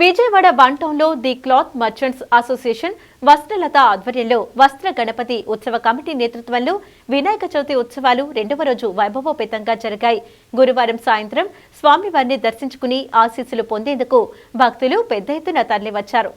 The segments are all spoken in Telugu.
విజయవాడ వన్లో the cloth merchants association Vastralatha ఆధ్వర్యంలో వస్త్ర గణపతి ఉత్సవ కమిటీ నేతృత్వంలో వినాయక చవితి ఉత్సవాలు రెండవ రోజు వైభవోపేతంగా జరిగాయి. గురువారం సాయంత్రం స్వామివారిని దర్శించుకుని ఆశీస్సులు పొందేందుకు భక్తులు పెద్ద ఎత్తున తరలివచ్చారు.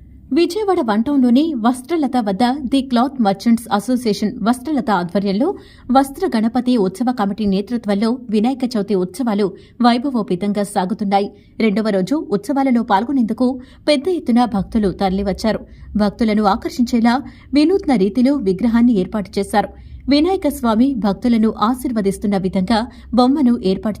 విజయవాడ వంటంలోని వస్త్రలత వద్ద the cloth merchants association Vastralatha ఆధ్వర్యంలో వస్త్ర గణపతి ఉత్సవ కమిటీ నేతృత్వంలో వినాయక చవితి ఉత్సవాలు వైభవోపేతంగా సాగుతున్నాయి. రెండవ రోజు ఉత్సవాలలో పాల్గొనేందుకు పెద్ద ఎత్తున భక్తులు తరలివచ్చారు. భక్తులను ఆకర్షించేలా వినూత్న రీతిలో విగ్రహాన్ని ఏర్పాటు చేశారు. వినాయక స్వామి భక్తులను ఆశీర్వదిస్తున్న విధంగా బొమ్మను ఏర్పాటు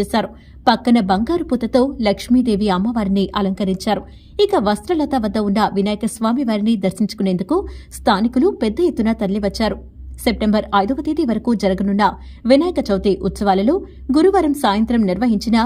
చేశారు. పక్కన బంగారు పూతతో లక్ష్మీదేవి అమ్మవారిని అలంకరించారు. ఇక వస్త్రలత వద్ద ఉన్న వినాయక స్వామి వారిని దర్శించుకునేందుకు స్థానికులు పెద్ద ఎత్తున తరలివచ్చారు. సెప్టెంబర్ ఐదవ తేదీ వరకు జరగనున్న వినాయక చవితి ఉత్సవాలలో గురువారం సాయంత్రం నిర్వహించిన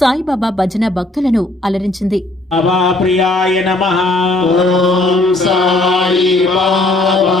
సాయిబాబా భజన భక్తులను అలరించింది. బాబా ప్రియాయ నమ. ఓం సాయి బాబా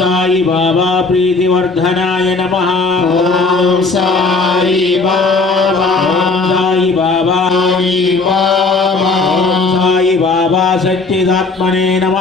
సాయి బాబా ప్రీతివర్ధనాయ నమ. ఓం సాయి బాబా సాయి బాబా సాయి బాబా సచ్చిదాత్మనే నమ.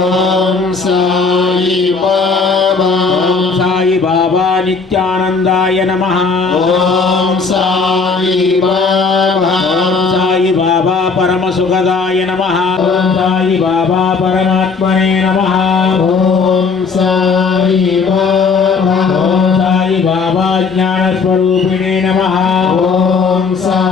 ఓం సాయి బాబా సాయి బాబా నిత్యానందాయ నమ. ఓం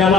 నమ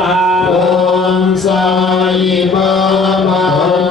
ఓం సాయి బాబా।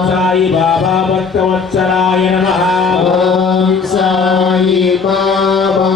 సాయి బాబా భక్తవత్సలాయ నమ। ఓం సాయి బాబా।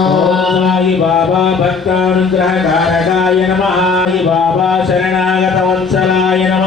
సాయి బాబా భక్తానుగ్రహకారకాయ నమ। సాయి బాబా శరణాగతవత్సలాయ నమ।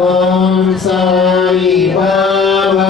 ఓం సాయి బాబా।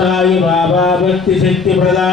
సాయి బాబా భక్తి శక్తి ప్రదాయ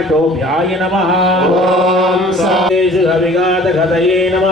దుర్దక్షాశోభ్యాయ నమ. ఓం సాయి విఘాత గతయే నమ.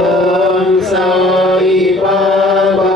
ఓం సాయి బాబా.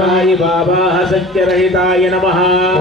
సాయి బాబా సత్యరహితాయ నమ.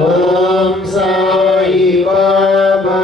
ఓం సాయి బాబా.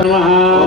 నమ.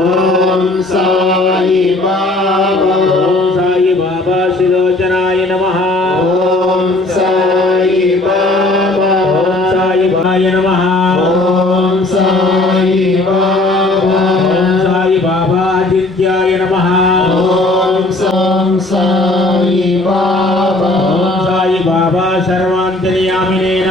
ఓం సాయి బాబా. సాయి బాబా శిలోచనాయ నమ.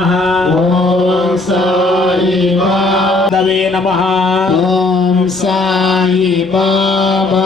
మూర్తయే నమ ఓం సాయి బాబా దవే నమ ఓం సాయి బాబా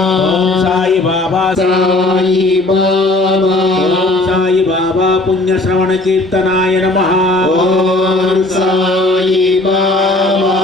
సాయి బాబా సాయి బాబా సాయి బాబా పుణ్యశ్రవణ కీర్తనాయ నమ ఓం సాయి బాబా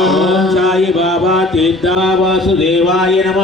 సాయి బాబా తీర్థ వాసుదేవాయ నమ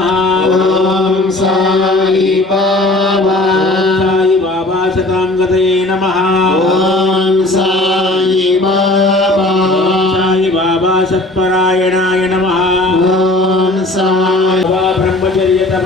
ఓం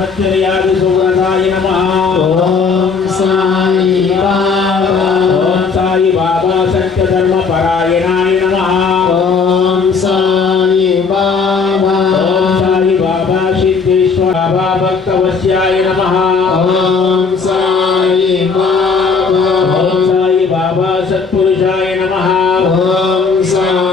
சர்வத்திரியாது சுகதாய நமஹா.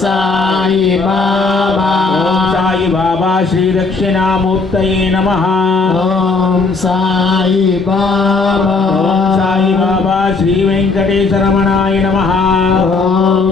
సాయి బాబా సాయి బాబా శ్రీ దక్షిణామూర్తయే నమ ఓం సాయి బాబా సాయి బాబా శ్రీ వెంకటేశ్వరమణాయ నమ ఓం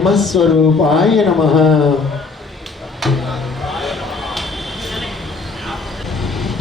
బ్రహ్మస్వరూపాయ నమ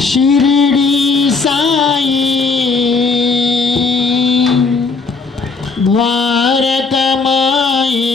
షిరిడి సాయి ద్వారకమాయి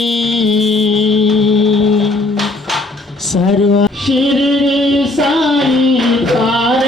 సర్వ షిరిడి సాయి ద్వారకమాయి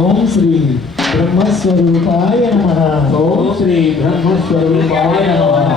ఓం శ్రీ బ్రహ్మస్వరూపాయ నమ. ఓం శ్రీ బ్రహ్మస్వరూపాయ నమః.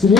श्री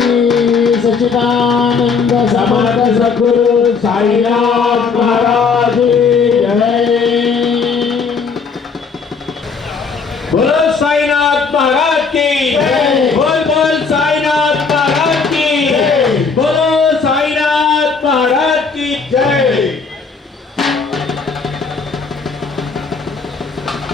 सचिदानंद समर्थ सद्गुरु साईनाथ महाराज।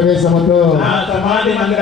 ప్రవేశముతో సమాధి మందిర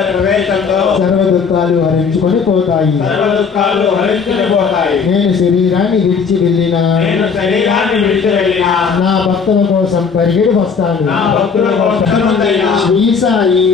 సర్వ దుఃఖాలు హరించుకొని పోతాయి. సర్వ దుఃఖాలు హరించుకుపోతాయి నేను శరీరాన్ని విడిచి వెళ్ళిన నేను శరీరాన్ని విడిచి వెళ్ళిన నా భక్తుల కోసం పరిగెడు వస్తాను. నా భక్తుల కోసముందైనా శ్రీ సాయి.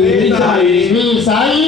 శ్రీ సాయి,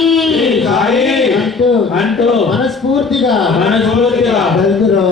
అంటూ అంటూ మనస్ఫూర్తిగా మనస్ఫూర్తిగా దళితులు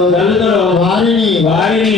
వారిని వారిని